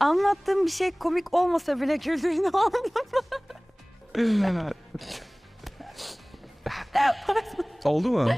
Anlattığım bir şey komik olmasa bile güldüğünü anladım. Oldu mu?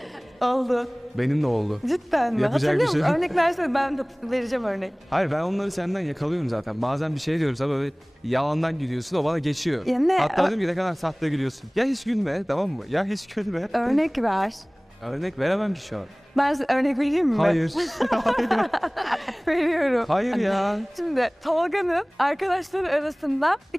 Oldu. Benim de oldu. Cidden mi? Yapacak bir Hatırlıyor şey musun? yok. Örnek versene ben de vereceğim örnek. Hayır ben onları senden yakalıyorum zaten. Bazen bir şey diyoruz ama böyle yalandan gülüyorsun o bana geçiyor. Ya ne? Hatta diyorum ki ne kadar sahte gülüyorsun. Ya hiç gülme tamam mı? Ya hiç gülme. Örnek ver. Örnek veremem ki şu an. Ben size örnek vereyim mi? Hayır. Veriyorum. Hayır ya. Şimdi Tolga'nın arkadaşları arasında bir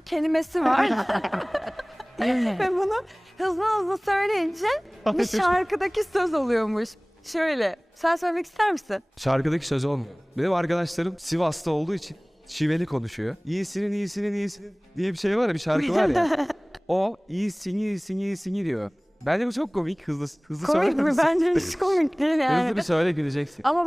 kelimesi var. Ve bunu hızlı hızlı söyleyince bir Hayır. şarkıdaki söz oluyormuş. Şöyle. Sen söylemek ister misin? Şarkıdaki söz olmuyor. Benim arkadaşlarım Sivas'ta olduğu için şiveli konuşuyor. İyisinin iyisinin iyisinin diye bir şey var ya bir şarkı var ya. O iyisin iyisin iyisin diyor. Bence bu çok komik. Hızlı hızlı Komik mi? Bence hiç komik değil yani. Hızlı bir söyle güleceksin. Ama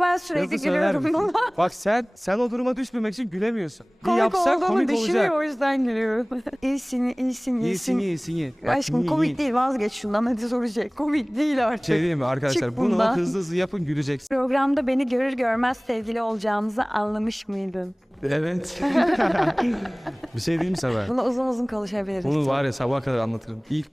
ben sürekli Hızlı söyler gülüyorum misin? buna. Bak sen sen o duruma düşmemek için gülemiyorsun. Bir Komik yapsan olduğunu komik düşünüyor olacak. o yüzden gülüyorum. iyisin, iyisin, İyisin iyisin. iyisin iyi. Bak, Aşkım iyi, komik iyi. değil vazgeç şundan hadi soracak. Komik değil artık. Şey diyeyim mi arkadaşlar Çık bunu bundan. hızlı hızlı yapın güleceksin. Programda beni görür görmez sevgili olacağımızı anlamış mıydın? Evet. bir şey diyeyim mi sana? Bunu uzun uzun konuşabiliriz. Bunu var ya sabaha kadar anlatırım. İlk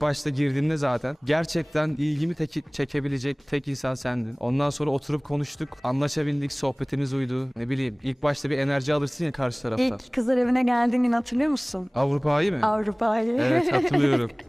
başta girdiğimde zaten gerçekten ilgimi tek- çekebilecek tek insan sendin. Ondan sonra oturup konuştuk, anlaşabildik, sohbetimiz uydu. Ne bileyim ilk başta bir enerji alırsın ya karşı taraftan. İlk kızlar evine geldiğin gün hatırlıyor musun? Avrupa'yı mı? Avrupa'yı. Evet hatırlıyorum.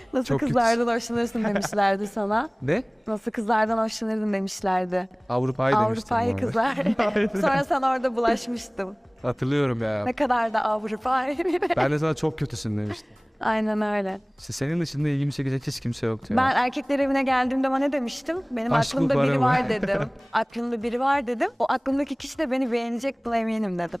Nasıl Çok kötü. kızlardan hoşlanırsın demişlerdi sana. ne? Nasıl kızlardan hoşlanırdın demişlerdi. Avrupa'yı demiştim. Avrupa'yı kızlar. Sonra sen orada bulaşmıştın. Hatırlıyorum ya. Ne kadar da Avrupa'yı. Ben de sana çok kötüsün demiştim. Aynen öyle. İşte senin dışında ilgimi çekecek hiç kimse yoktu ya. Ben erkekler evine geldiğimde bana ne demiştim? Benim Aşk mı, aklımda biri var dedim. aklımda biri var dedim. O aklımdaki kişi de beni beğenecek buna eminim dedim.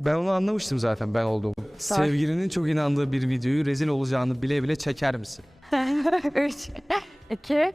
Ben onu anlamıştım zaten ben olduğumu. Sor. Sevgilinin çok inandığı bir videoyu rezil olacağını bile bile çeker misin? 3, 2,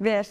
1.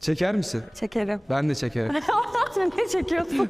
Çeker misin? Çekerim. Ben de çekerim. ne çekiyorsun?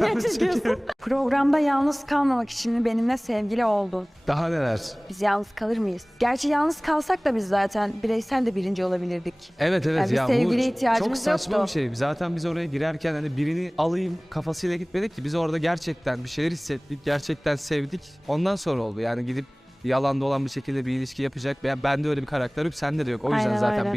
ne çekiyorsun? Programda yalnız kalmamak için benimle sevgili oldun. Daha neler? Biz yalnız kalır mıyız? Gerçi yalnız kalsak da biz zaten bireysel de birinci olabilirdik. Evet evet Yani bir ya sevgiliye bu ihtiyacımız çok saçma yoktu. bir şey. Zaten biz oraya girerken hani birini alayım kafasıyla gitmedik ki biz orada gerçekten bir şeyler hissettik, gerçekten sevdik. Ondan sonra oldu. Yani gidip yalan dolan bir şekilde bir ilişki yapacak. Ben bende öyle bir karakter yok, sende de yok. O yüzden Aynen zaten öyle.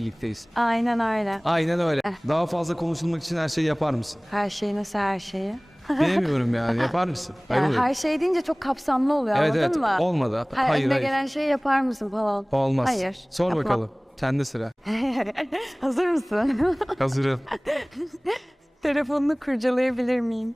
birlikteyiz. Aynen öyle. Aynen öyle. Eh. Daha fazla konuşulmak için her şeyi yapar mısın? Her şeyi nasıl her şeyi? Bilemiyorum yani. Yapar mısın? Yani Hayır. her şey deyince çok kapsamlı oluyor Evet anladın evet. mı? Olmadı. Her hayır önüne hayır. gelen şeyi yapar mısın falan. Olmaz. Hayır, Sor yapmam. bakalım. Sende sıra. Hazır mısın? Hazırım. Telefonunu kurcalayabilir miyim?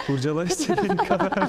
Kurcala istediğin kadar.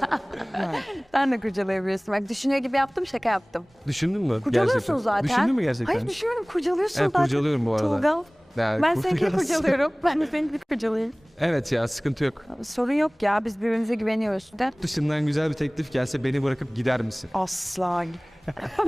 Sen de kurcalayabilirsin. Bak düşünüyor gibi yaptım şaka yaptım. Düşündün mü? Kurcalıyorsun gerçekten? zaten. Düşündün mü gerçekten? Hayır düşünüyorum kurcalıyorsun Evet zaten. kurcalıyorum bu arada. Tolga. Yani Ben seninkini kurcalıyorsun. kurcalıyorum. Ben de seninkini kurcalayayım. Evet ya sıkıntı yok. Sorun yok ya biz birbirimize güveniyoruz. De. Dışından güzel bir teklif gelse beni bırakıp gider misin? Asla.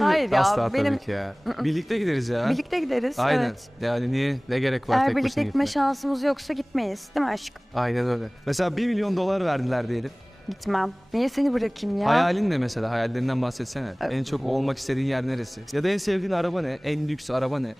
Hayır ya Asla benim tabii ki ya. Birlikte gideriz ya. birlikte gideriz. Aynen. Evet. Yani niye? Ne gerek var Eğer tek birlikte başına gitme gitmeye? şansımız yoksa gitmeyiz. Değil mi aşkım? Aynen öyle. Mesela 1 milyon dolar verdiler diyelim. Gitmem. Niye seni bırakayım ya? Hayalin ne mesela? Hayallerinden bahsetsene. En çok olmak istediğin yer neresi? Ya da en sevdiğin araba ne? En lüks araba ne?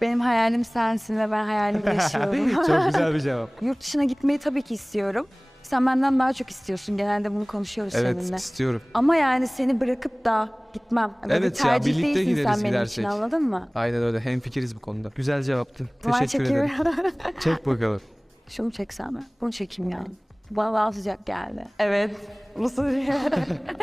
Benim hayalim sensin ve ben hayalimi yaşıyorum. çok güzel bir cevap. Yurt dışına gitmeyi tabii ki istiyorum. Sen benden daha çok istiyorsun. Genelde bunu konuşuyoruz Evet seninle. istiyorum. Ama yani seni bırakıp da gitmem. Böyle Evet bir ya, birlikte gideriz sen benim için anladın mı? Aynen öyle. Hemfikiriz bu konuda. Güzel cevaptı. Teşekkür ederim. Çek bakalım. Şunu çeksem mi? Bunu çekeyim yani. Bana daha sıcak geldi. Evet. Bu sıcak.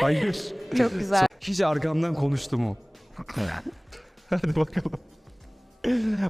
Hayır. Çok güzel. Hiç arkamdan konuştu mu? Hadi bakalım.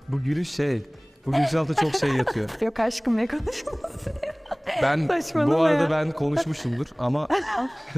Bu gülüş şey. Bu gülüşün altında çok şey yatıyor. Yok aşkım ne konuşuyorsun? Ben Saçmalama bu arada ya. ben konuşmuşumdur ama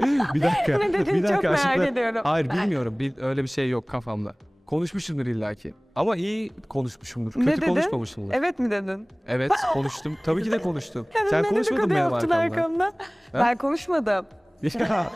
bir dakika. Ne dediğini bir dakika, çok merak ediyorum. Hayır bilmiyorum. Bil, öyle bir şey yok kafamda. Konuşmuşumdur illaki. Ama iyi konuşmuşumdur. Ne Kötü dedin? konuşmamışımdır. Evet mi dedin? Evet konuştum. Tabii ki de konuştum. Sen konuşmadın mı benim arkamda? Ben konuşmadım. Ya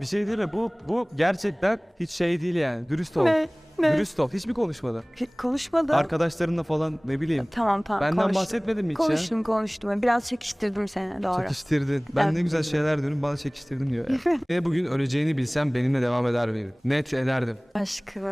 bir şey değil mi? Bu, bu gerçekten hiç şey değil yani. Dürüst ol. Ne? Ne? Dürüst ol. Hiç mi konuşmadın? Konuşmadım. Arkadaşlarınla falan ne bileyim. tamam tamam Benden konuştum. bahsetmedin mi hiç ya? Konuştum konuştum. Biraz çekiştirdim seni doğru. Çekiştirdin. Ben ne güzel şeyler diyorum bana çekiştirdin diyor. ya. Ve bugün öleceğini bilsem benimle devam eder miydin? Net ederdim. Aşkım.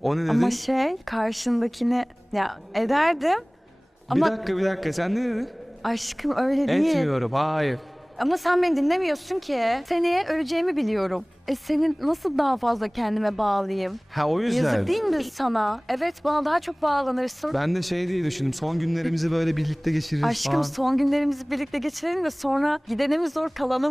O ne dedin? Ama şey karşındakine ya ederdim. Bir Ama dakika bir dakika sen ne dedin? aşkım öyle değil. Etmiyorum hayır. Ama sen beni dinlemiyorsun ki. Seneye öleceğimi biliyorum. E senin nasıl daha fazla kendime bağlayayım? Ha o yüzden. Yazık değil mi sana? Evet bana daha çok bağlanırsın. Ben de şey diye düşündüm. Son günlerimizi böyle birlikte geçiririz Aşkım falan. son günlerimizi birlikte geçirelim de sonra gidene mi zor kalana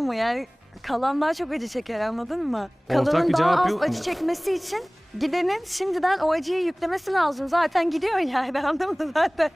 mı? Yani kalan daha çok acı çeker anladın mı? Ortak Kalanın bir daha cevap az yok mu? acı çekmesi için gidenin şimdiden o acıyı yüklemesi lazım. Zaten gidiyor yani anladın mı zaten?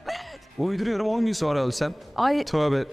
Uyduruyorum 10 gün sonra ölsem. Ay Tövbe.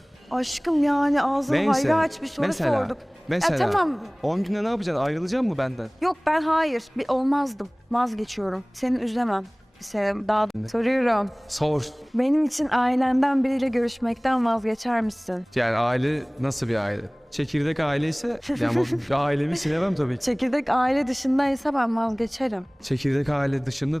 Aşkım yani ağzını Neyse. hayra aç bir soru mesela, sorduk. Mesela. Ya tamam 10 günde ne yapacaksın? Ayrılacak mı benden? yok ben hayır bir olmazdım. Vazgeçiyorum. Seni üzlemem. Seni daha soruyorum. Sor. Benim için ailenden biriyle görüşmekten vazgeçer misin? Yani aile nasıl bir aile? Çekirdek aile ise yani bu ailemi silemem tabii ki. Çekirdek aile dışındaysa ben vazgeçerim. Çekirdek aile dışında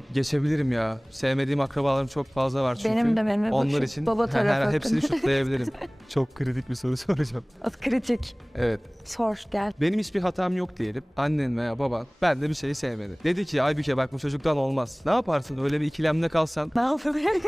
geçebilirim ya. Sevmediğim akrabalarım çok fazla var çünkü. Benim de, benim de. Onlar için baba her- her- tarafı. hepsini şutlayabilirim. çok kritik bir soru soracağım. Az kritik. Evet. Sor gel. Benim hiçbir hatam yok diyelim. Annen veya baban ben de bir şeyi sevmedi. Dedi ki Aybüke bak bu çocuktan olmaz. Ne yaparsın öyle bir ikilemde kalsan? Ne yapayım?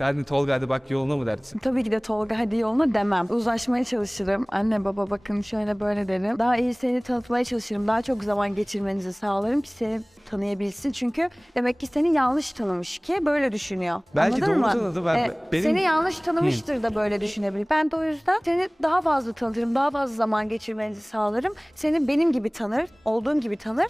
Yani Tolga hadi bak yoluna mı dersin? Tabii ki de Tolga hadi yoluna demem. Uzlaşmaya çalışırım. Anne baba bakın şöyle böyle derim. Daha iyi seni tanıtmaya çalışırım. Daha çok zaman geçirmenizi sağlarım ki seni tanıyabilsin. Çünkü demek ki seni yanlış tanımış ki böyle düşünüyor. Belki Anladın doğru mı? tanıdı. Ben- benim- Seni yanlış tanımıştır da böyle düşünebilir. Ben de o yüzden seni daha fazla tanıtırım. Daha fazla zaman geçirmenizi sağlarım. Seni benim gibi tanır, olduğun gibi tanır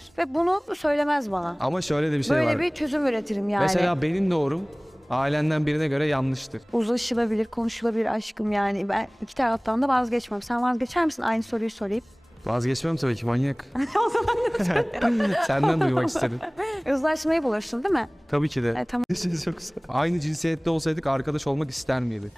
ve bunu söylemez bana. Ama şöyle de bir şey böyle var. bir çözüm üretirim yani. Mesela benim doğrum ailenden birine göre yanlıştır. Uzlaşılabilir, konuşulabilir aşkım yani. Ben iki taraftan da vazgeçmem. Sen vazgeçer misin? Aynı soruyu sorayım. Vazgeçmem tabii ki manyak. o zaman Senden duymak istedim. uzlaşmayı bulursun değil mi? Tabii ki de. E, tamam. Aynı cinsiyette olsaydık arkadaş olmak ister miydi?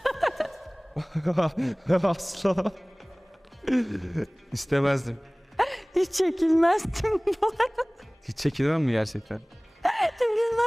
Asla. İstemezdim. Hiç çekilmezdim bu arada. Hiç çekilmem mi gerçekten?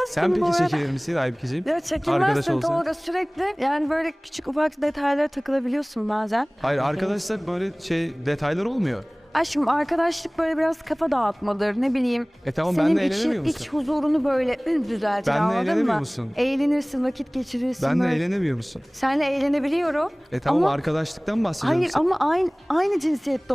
Sen bu peki arada. çekilir misin Aybükeciğim? Ya Arkadaş çekilmezsin olsan. Tolga sürekli yani böyle küçük ufak detaylara takılabiliyorsun bazen. Hayır arkadaşlar böyle şey detaylar olmuyor. Aşkım arkadaşlık böyle biraz kafa dağıtmadır ne bileyim. E tamam Senin benle iç, eğlenemiyor musun? iç huzurunu böyle ı, düzeltir Benle anladın eğlenemiyor mı? musun? Eğlenirsin, vakit geçirirsin. Benle böyle. eğlenemiyor musun? Seninle eğlenebiliyorum. E tamam Ama- arkadaşlıktan bahsediyorum. Hayır ama aynı, aynı cinsiyette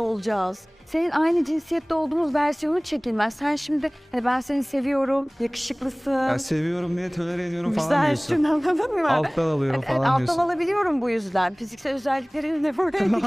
olacağız. Senin aynı cinsiyette olduğumuz versiyonu çekilmez. Sen şimdi hani ben seni seviyorum, yakışıklısın, Ben seviyorum diye tolere ediyorum falan güzelsin diyorsun. anladın mı? Alttan alıyorum Evet, falan alttan diyorsun. alabiliyorum bu yüzden. Fiziksel özelliklerini de buraya.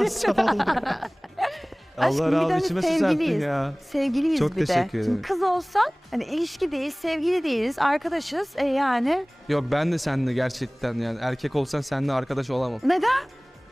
Aşkım Allah bir de razı hani içime su serptin sevgiliyiz. ya. Sevgiliyiz Çok bir de. teşekkür ederim. Şimdi kız olsan hani ilişki değil, sevgili değiliz, arkadaşız. E yani Yok ben de seninle gerçekten yani erkek olsan seninle arkadaş olamam. neden?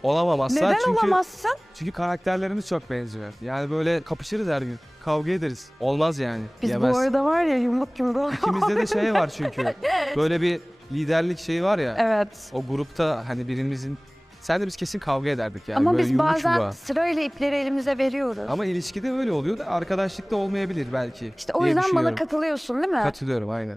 Olamam asla neden çünkü olamazsın? çünkü karakterlerimiz çok benziyor. Yani böyle kapışırız her gün. Kavga ederiz. Olmaz yani. Biz Yemez. bu arada var ya yumruk yumruğa. İkimizde de şey var çünkü. Böyle bir liderlik şeyi var ya. evet. O grupta hani birimizin sen de biz kesin kavga ederdik yani. Ama böyle biz bazen yumruğa. sırayla ipleri elimize veriyoruz. Ama ilişkide öyle oluyor da arkadaşlıkta olmayabilir belki. işte o yüzden bana katılıyorsun değil mi? Katılıyorum aynen.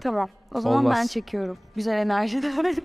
Tamam. O zaman Olmaz. ben çekiyorum. Güzel enerjiden.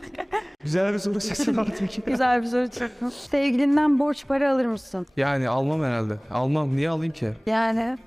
Güzel bir soru sesin artık. Güzel bir soru çıktı. Sevgilinden borç para alır mısın? Yani almam herhalde. Almam. Niye alayım ki? Yani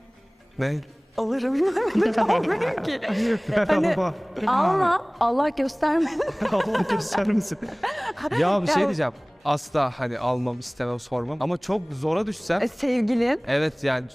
Ne? alırım. Almıyorum ki. Ben Hani- almam. Alma. Allah göstermedi. Allah göster misin? ya bir şey Ya- diyeceğim. Asla hani almam, istemem, sormam. Ama çok zora düşsem E, sevgilin. evet yani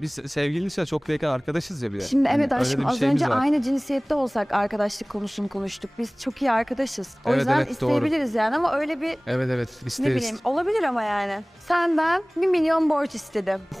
biz sevgilimizle çok yakın arkadaşız ya bir de. Şimdi Hani evet de aşkım bir az şeyimiz önce var. aynı cinsiyette olsak arkadaşlık konusunu konuştuk. Biz çok iyi arkadaşız. O Evet, yüzden evet, doğru. isteyebiliriz yani ama öyle bir Evet evet ne isteriz. bileyim olabilir ama yani. Senden bir milyon borç istedim.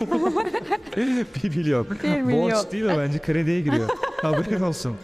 bir milyon. Milyon. Borç değil o bence krediye giriyor. Haberin olsun.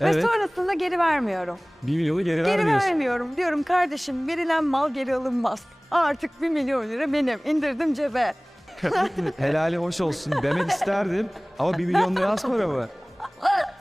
Ve Evet. sonrasında geri vermiyorum. Bir milyonu geri, Geri vermiyorsun. vermiyorum. Diyorum kardeşim verilen mal geri alınmaz. Artık bir milyon lira benim. İndirdim cebe. Helali hoş olsun demek isterdim. Ama bir milyon lira az para mı?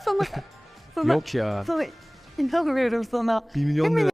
Sana, sana, Yok ya. sana inanmıyorum sana. Bir milyon lira.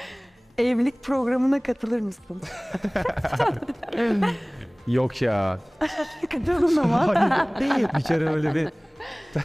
Evlilik programına katılır mısın? Yok ya. Katılın ama. Hayır. bir kere öyle bir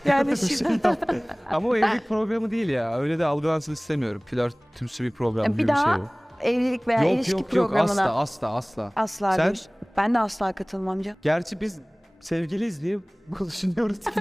Yani Bir şey şimdi- yap. Ama o evlilik programı değil ya. Öyle de algılansın istemiyorum. Flörtümsü bir program gibi bir bir şey daha bu. evlilik veya Yok ilişki yok yok programına asla asla asla. asla Sen- diyorsun. Ben de asla katılmam canım. Gerçi biz sevgiliyiz diye konuşuyoruz ki.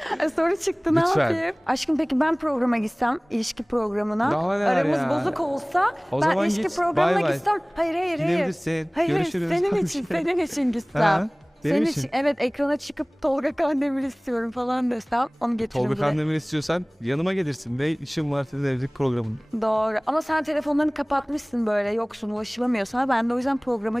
Soru çıktı ne Lütfen. yapayım? Aşkım peki ben programa gitsem, ilişki programına, Daha neler aramız ya? bozuk olsa, O ben zaman ilişki git, programına bay bay. gitsem, hayır hayır hayır. Gidebilirsin. Hayır, hayır Görüşürüz. senin için, senin için gitsem. Ha, benim senin için. evet ekrana çıkıp Tolga Kandemir istiyorum falan desem onu getiririm Tolga buraya. Kandemir istiyorsan yanıma gelirsin. Ne işin var senin evlilik programında? Doğru ama sen telefonlarını kapatmışsın böyle yoksun ulaşılamıyor sana ben de o yüzden programa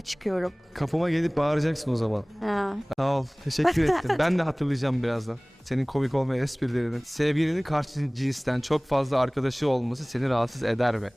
çıkıyorum. Kapıma gelip bağıracaksın o zaman. Ha. Sağ ol. Teşekkür ettim. Ben de hatırlayacağım birazdan. Senin komik olmayan esprilerini. Sevgilinin karşı cinsten çok fazla arkadaşı olması seni rahatsız eder mi?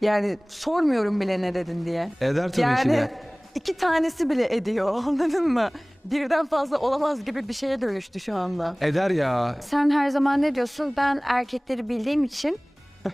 Yani sormuyorum bile ne dedin diye. Eder tabii ki Yani de. iki tanesi bile ediyor anladın mı? Birden fazla olamaz gibi bir şeye dönüştü şu anda. Eder ya. Sen her zaman ne diyorsun? Ben erkekleri bildiğim için,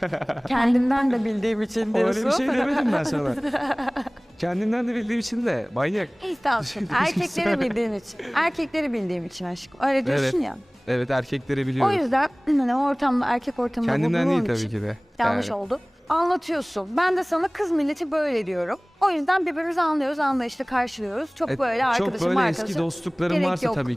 kendimden de bildiğim için diyorsun. Öyle bir şey demedim ben sana. Kendimden de bildiğim için de manyak. Tamam. Erkekleri bildiğim için. Erkekleri bildiğim için aşkım. Öyle diyorsun Evet. ya. Evet erkekleri O biliyorum. yüzden hani ortamda erkek ortamında Kendimden değil tabii ki de. yanlış Yani. oldu. Anlatıyorsun. Ben de sana kız milleti böyle diyorum. O yüzden birbirimizi anlıyoruz, anlayışla karşılıyoruz. Çok E, böyle arkadaşım Çok böyle arkadaşım. eski dostluklarım Gerek varsa yok, tabii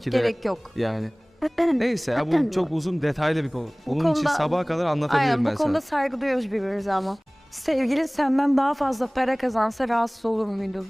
ki de. Gerek yok. Yani. Neyse ya bu çok uzun detaylı bir konu. Bu Onun için konuda- sabaha kadar anlatabilirim Aynen ben bu konuda sana. saygı duyuyoruz birbirimize ama. Sevgilin senden daha fazla para kazansa rahatsız olur muydun?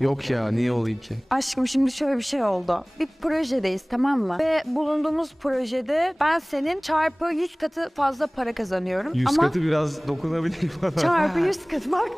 Yok ya niye olayım ki? Aşkım şimdi şöyle bir şey oldu. Bir projedeyiz tamam mı? Ve bulunduğumuz projede ben senin çarpı 100 katı fazla para kazanıyorum. Yüz ama katı biraz dokunabilir bana. çarpı 100 katı bak.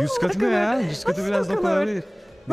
Yüz katı ne ya? Yüz katı Nasıl biraz dokunur? dokunabilir. Ne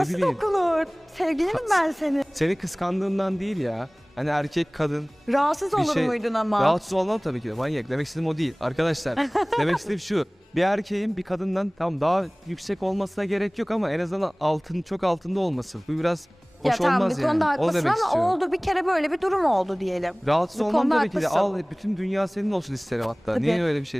Nasıl bileyim. dokunur? Sevgilinim ben senin. Seni kıskandığımdan değil ya. Hani erkek kadın Rahatsız bir olur şey muydun ama? rahatsız olmam tabii ki de manyak. Demek istediğim o değil. Arkadaşlar demek istediğim şu. Bir erkeğin bir kadından tam daha yüksek olmasına gerek yok ama en azından altın çok altında olması. Bu biraz ya hoş tamam olmaz bu yani. konuda Onu haklısın demek ama istiyorum. oldu bir kere böyle bir durum oldu diyelim. Rahatsız Bu olmam konuda tabii ki de. haklısın. Al bütün dünya senin olsun isterim hatta. Tabii. Niye öyle bir şey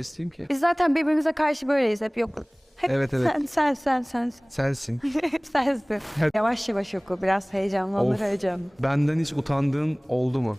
isteyeyim ki? Biz zaten birbirimize karşı böyleyiz hep yok. Hep Evet, evet. Sen sen sen sen. Sensin. Sensin. Yavaş yavaş oku biraz heyecanlandır Of. heyecan. Benden hiç utandığın oldu mu?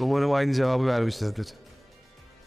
Umarım aynı cevabı vermişizdir.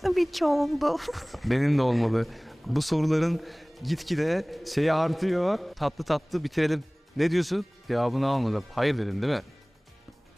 Tabii ki oldu. Benim de olmalı. Bu soruların gitgide şeyi artıyor. Tatlı tatlı bitirelim. Ne diyorsun? Cevabını almadım. Hayır dedin değil mi?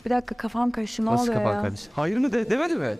bir dakika kafam karıştı ne Nasıl oluyor kapan ya? kardeş? Hayır mı de demedi mi?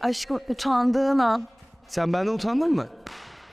Aşkım utandığın an. Sen benden utandın mı?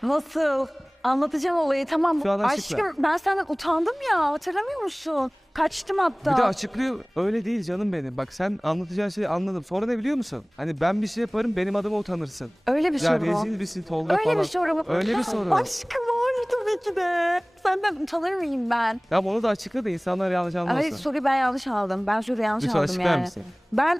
Nasıl? Anlatacağım olayı tamam. Şu an açıkla. Aşkım ben senden utandım ya hatırlamıyor musun? Kaçtım hatta. Bir de açıklıyor. Öyle değil canım benim. Bak sen anlatacağın şeyi anladım. Sonra ne biliyor musun? Hani ben bir şey yaparım benim adıma utanırsın. Öyle bir Ya soru rezil misin Tolga Öyle falan. bir soru? Öyle bir soru. Aşkım var tabii ki de. Senden utanır mıyım ben? Ya onu da açıkla da insanlar yanlış anlamasın. Hayır soruyu ben yanlış aldım. Ben soruyu yanlış Lütfen aldım açıklar yani. mısın? Ben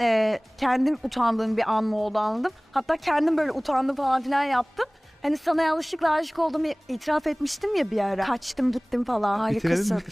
e, kendim utandığım bir an mı oldu anladım. Hatta kendim böyle utandım falan filan yaptım. Hani sana yanlışlıkla aşık olduğumu itiraf etmiştim ya bir ara. Kaçtım gittim falan harikasın.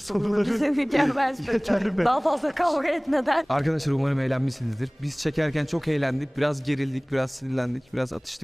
Mükemmel Yeter be. Daha fazla kavga etmeden. Arkadaşlar umarım eğlenmişsinizdir. Biz çekerken çok eğlendik. Biraz gerildik, biraz sinirlendik, biraz atıştık.